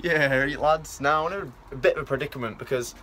Yeah, lads. Now I'm in a bit of a predicament because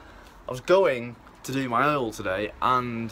I was going to do my oil today, and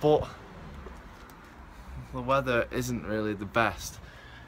but the weather isn't really the best.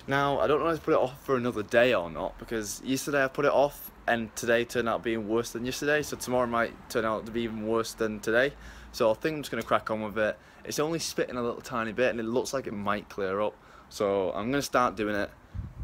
Now I don't know if to put it off for another day or not because yesterday I put it off, and today turned out being worse than yesterday. So tomorrow might turn out to be even worse than today. So I think I'm just gonna crack on with it. It's only spitting a little tiny bit, and it looks like it might clear up. So I'm gonna start doing it.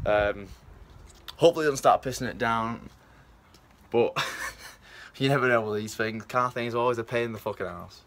Um, hopefully it doesn't start pissing it down. But you never know with these things. Car things are always a pain in the fucking ass.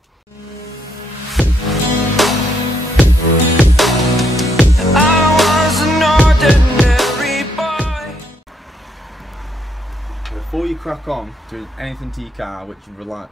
Before you crack on doing anything to your car which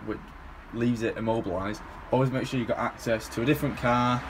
which leaves it immobilised, always make sure you've got access to a different car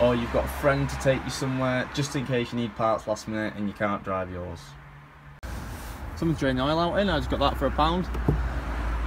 or you've got a friend to take you somewhere just in case you need parts last minute and you can't drive yours. Someone's the oil out in, I just got that for a pound.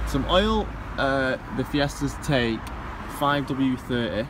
Some oil, uh, the Fiestas take 5W30,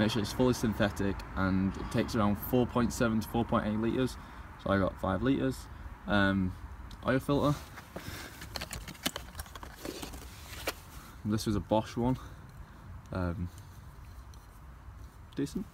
make sure it's fully synthetic and it takes around 4.7 to 4.8 litres, so I got 5 litres. Um, oil filter. This was a Bosch one. Um, decent.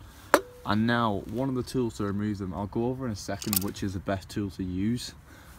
And now one of the tools to remove them, I'll go over in a second which is the best tool to use.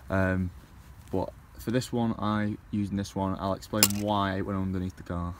Um, but for this one, I using this one, I'll explain why it went underneath the car.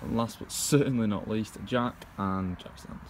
And last but certainly not least, jack and jack stands.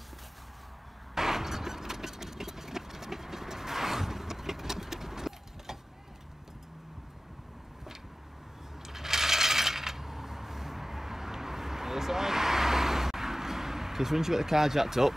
Because once you've got the car jacked up,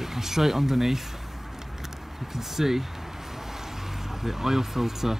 it comes straight underneath. You can see the oil filter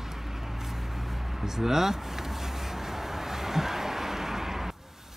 is there.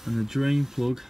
And the drain plug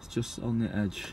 is just on the edge.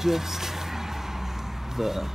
Just there.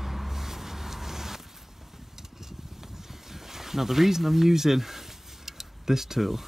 Now the reason I'm using this tool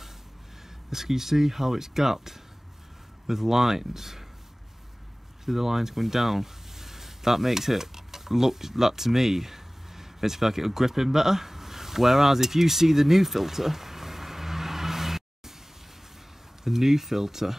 is you see how it's gapped with lines. See the lines going down? That makes it look, that to me, makes it like it'll grip in better. Whereas if you see the new filter, the new filter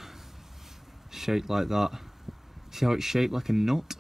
shaped like that. See how it's shaped like a nut?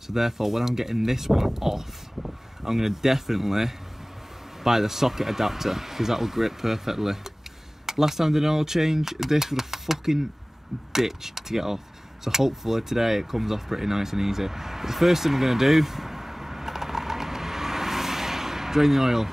So therefore when I'm getting this one off, I'm gonna definitely buy the socket adapter because that will grip perfectly. Last time I did an oil change, this would have fucking bitch to get off. So hopefully today it comes off pretty nice and easy. But the first thing we're going to do, drain the oil.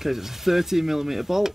Okay, so it's a 13 millimeter bolt.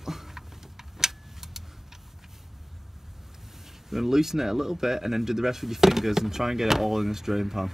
We're going to loosen it a little bit and then do the rest with your fingers and try and get it all in this drain pan.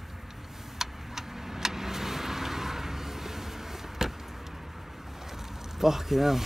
Fucking hell.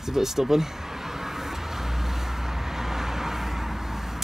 It's a bit stubborn.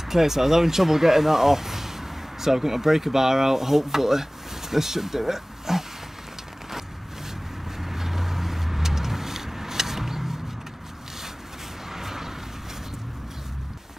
Okay, so I was having trouble getting that off. So I've got my breaker bar out, hopefully this should do it.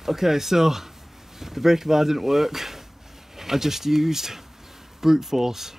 Okay, so the breaker bar didn't work. I just used brute force.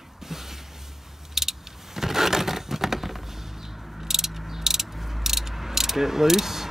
Get it loose.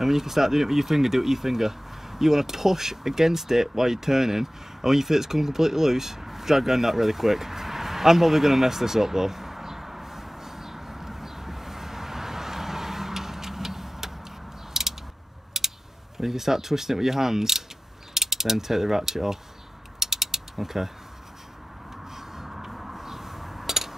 And when you can start doing it with your finger, do it with your finger. You want to push against it while you're turning, and when you feel it's come completely loose, drag on that really quick. I'm probably going to mess this up though. When you can start twisting it with your hands, then take the ratchet off. Okay.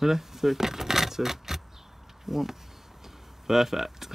Ready? Three, two, one. Perfect.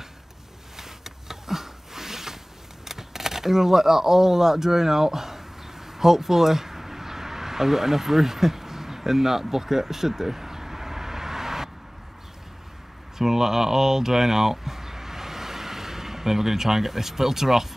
I'm gonna let that all that drain out. Hopefully, I've got enough room in that bucket. Should do. So I'm gonna let that all drain out. And then we're gonna try and get this filter off,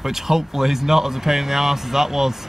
which hopefully is not as a pain in the ass as that was.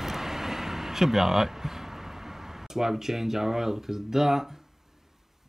Should be alright. That's why we change our oil because of that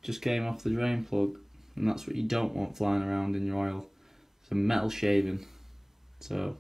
just came off the drain plug and that's what you don't want flying around in your oil. It's a metal shaving. So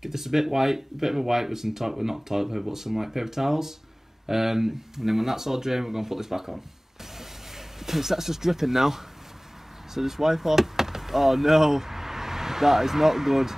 get this a bit white, a bit of a white with some top, well not toilet paper, but some white paper towels. Um, and then when that's all drained, we're gonna put this back on. Okay, so that's just dripping now. So just wipe off. Oh no, that is not good.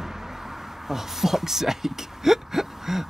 Oh fuck's sake.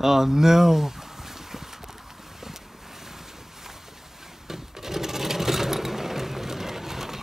oh no.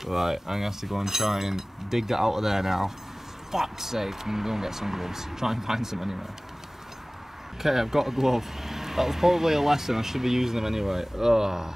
Right, I'm gonna have to go and try and dig that out of there now. Fuck's sake, I'm gonna go and get some gloves. Try and find some anyway. Okay, I've got a glove. That was probably a lesson, I should be using them anyway. Ugh.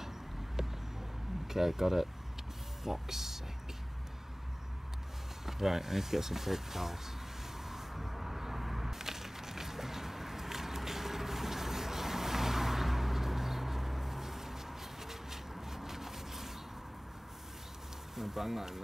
Okay, got it. Fuck's sake. Right, I need to get some paper towels. I'm gonna bang that in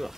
there.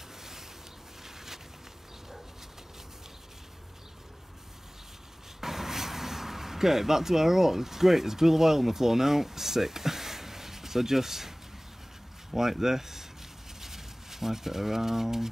Okay, back to our oil. Great, there's a pool of oil on the floor now. Sick. So just wipe this, wipe it around.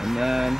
And then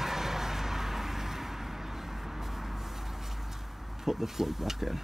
put the plug back in.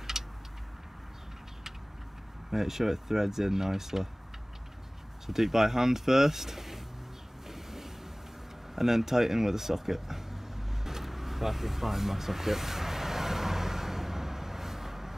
Make sure it threads in nicely. So do it by hand first and then tighten with a socket. If I can find my socket.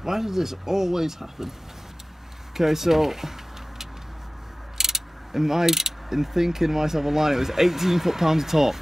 Why does this always happen? Okay, so in my in thinking myself a line, it was 18 foot pounds top.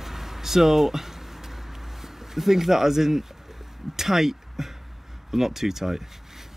So think that as in tight, but not too tight.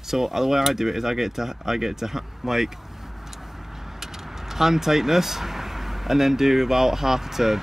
So uh, the way I do it is I get to I get to like hand tightness, and then do about half a turn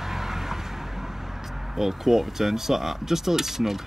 or quarter turn, just like that, just till it's snug.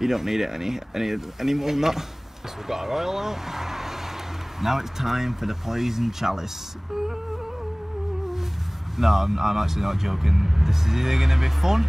You don't need it any any any more than that. So we've got our oil out. Now it's time for the poison chalice. No, I'm, I'm actually not joking. This is either going to be fun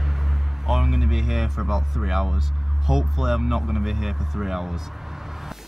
or I'm going to be here for about three hours. Hopefully I'm not going to be here for three hours.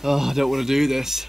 Oh, I don't want to do this.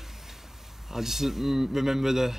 I just remember the,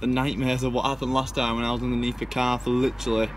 the nightmares of what happened last time when I was underneath the car for literally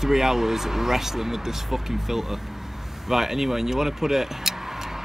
three hours wrestling with this fucking filter. Right, anyway, and you want to put it,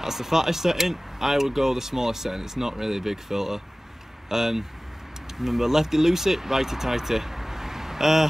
that's the fattest setting, I would go the smallest setting, it's not really a big filter. Um, remember, lefty loose it, righty tighty. Uh,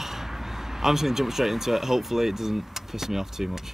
I'm just going to jump straight into it, hopefully it doesn't piss me off too much.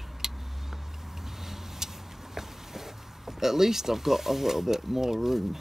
At least I've got a little bit more room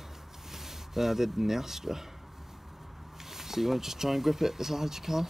than I did in the Astra. So you want to just try and grip it as hard as you can.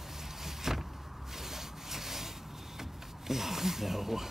Oh, no.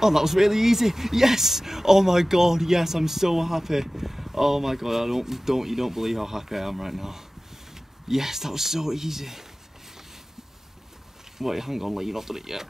Oh, that was really easy. Yes. Oh my god. Yes, I'm so happy. Oh my god. I don't don't you don't believe how happy I am right now. Yes, that was so easy. Wait, hang on. Like you've not done it yet.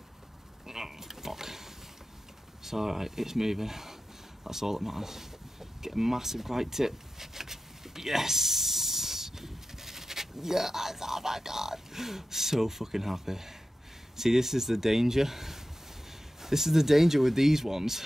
Fuck. It's all right. It's moving. That's all that matters. Get a massive right tip. Yes. Yes, oh my god. So fucking happy. See, this is the danger. This is the danger with these ones.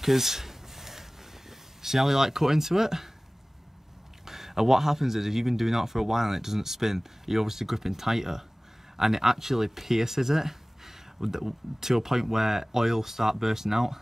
Because, see how they like cut into it? And what happens is if you've been doing that for a while and it doesn't spin, you're obviously gripping tighter. And it actually pierces it to a point where oil start bursting out.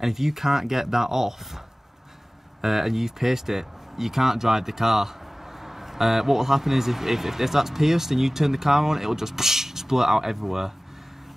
And if you can't get that off, uh, and you've pierced it, you can't drive the car uh, what will happen is if, if, if, that's pierced and you turn the car on, it'll just split out everywhere.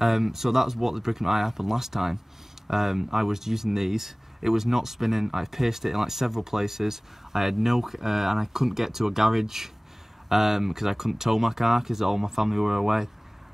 Um, so that's what the brick and eye happened last time. Um, I was using these. It was not spinning. I pierced it in like several places. I had no, uh, and I couldn't get to a garage because um, I couldn't tow my car because all my family were away.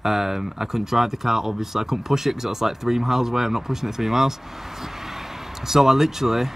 Um, I couldn't drive the car, obviously. I couldn't push it because it was like three miles away. I'm not pushing it three miles. So I literally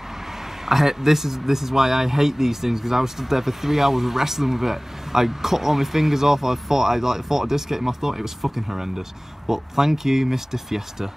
I this is this is why I hate these things because I was stood there for three hours wrestling with it. I cut all my fingers off. I thought I like thought I dislocated my thought it was fucking horrendous. But thank you, Mr. Fiesta.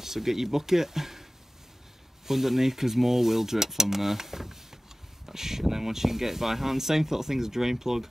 So get your bucket underneath because more will drip from there. And then once you can get it by hand, same sort of thing as a drain plug.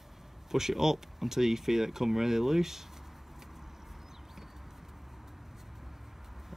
Push it up until you feel it come really loose.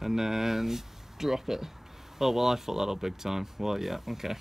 And then drop it. Oh well I thought that up big time. Well yeah okay.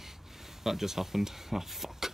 That just happened. Oh fuck.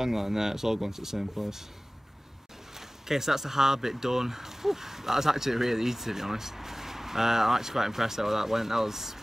Bang that in there. It's all going to the same place. Okay so that's the hard bit done. Whew, that was actually really easy to be honest. Uh, I'm actually quite impressed how that went. That was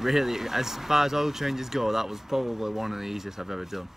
really, as far as oil changes go, that was probably one of the easiest I've ever done.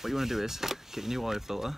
What you want to do is get your new oil filter,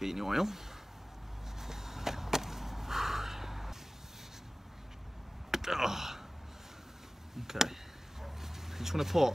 get your new oil, oh. okay, you just want to put,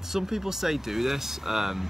some people say do this, um,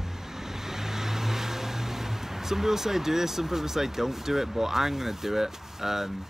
some people say do this, some people say don't do it, but I'm going to do it. Um,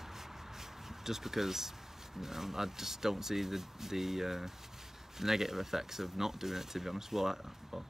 just because you know, I just don't see the the uh, negative effects of not doing it. To be honest, well, I, well,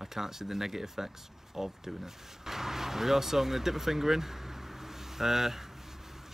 I can't see the negative effects of doing it. We go. So I'm going to dip my finger in uh,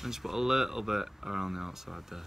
and just put a little bit around the outside there.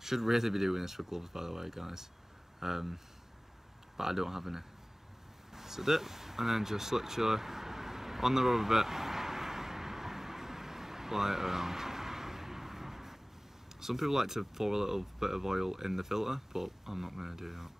Should really be doing this with gloves, by the way, guys. Um, but I don't have any. So dip, and then just literally on the rubber bit, apply it around. Some people like to pour a little bit of oil in the filter, but I'm not going to do that.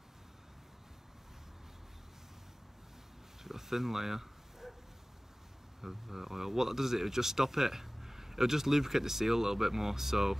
So we've got a thin layer of uh, oil. What that does is it will just stop it. It'll just lubricate the seal a little bit more. So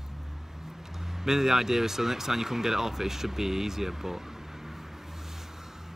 mainly the idea is so the next time you come get it off, it should be easier. But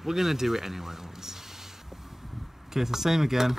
we're gonna do it anyway once. Okay, so same again.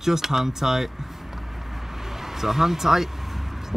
Just hand tight. So hand tight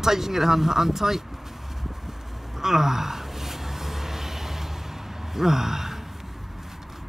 tight you can get a hand, hand tight.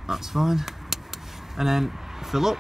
That's fine. And then fill up.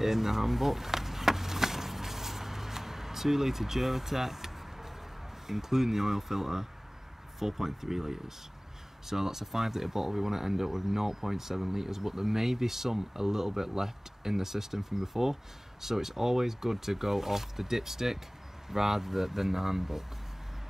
In the handbook. 2 litre Duratec, including the oil filter, 4.3 litres. So that's a 5 litre bottle, we want to end up with 0.7 litres, but there may be some a little bit left in the system from before, so it's always good to go off the dipstick rather than the handbook.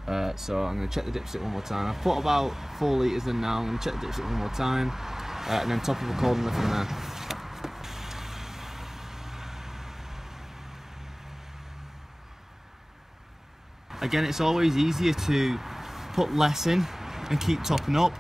Uh, so I'm going to check the dipstick one more time. I've put about 4 litres in now, I'm going to check the dipstick one more time, uh, and then top of a cold from there. Again, it's always easier to put less in and keep topping up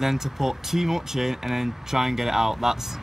than to put too much in and then try and get it out. That's,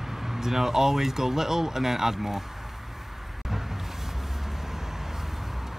you know, always go little and then add more.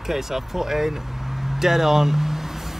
Okay, so I've put in dead on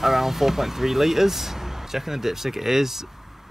around 4.3 litres. Checking the dipstick, it is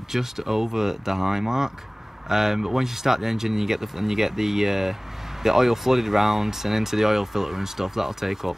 just over the high mark. Um, but once you start the engine and you get the and you get the uh, the oil flooded around and into the oil filter and stuff, that'll take up.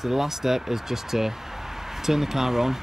So the last step is just to turn the car on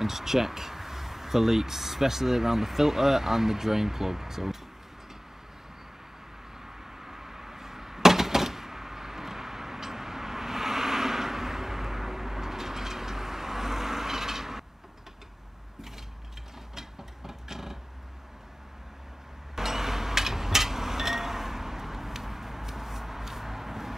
and just check for leaks, especially around the filter and the drain plug. So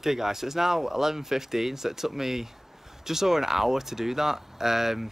Okay guys, so it's now 11.15, so it took me just over an hour to do that. Um,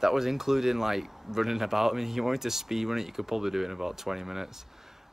that was including like running about. I mean, if you wanted to speed run it, you could probably do it in about 20 minutes.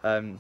Um,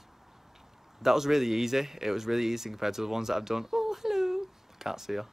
that was really easy. It was really easy compared to the ones that I've done. Oh, hello. I can't see you.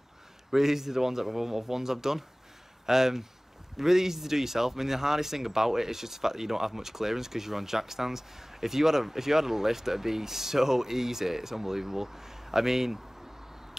Really easy to the ones that of ones I've done. Um, really easy to do yourself. I mean, the hardest thing about it is just the fact that you don't have much clearance because you're on jack stands. If you had a if you had a lift, that'd be so easy. It's unbelievable. I mean,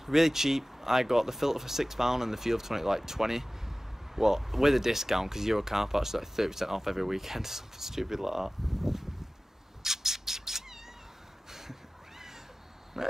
really cheap. I got the filter for six pound and the fuel for 20, like 20 well, with a discount because Euro car parts like 30% off every weekend, something stupid like that.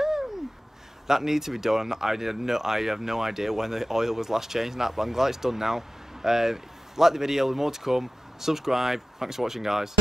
that needs to be done. I have no, I have no idea when the oil was last changed and that, but I'm glad it's done now. Uh, like the video, more to come. Subscribe. Thanks for watching, guys.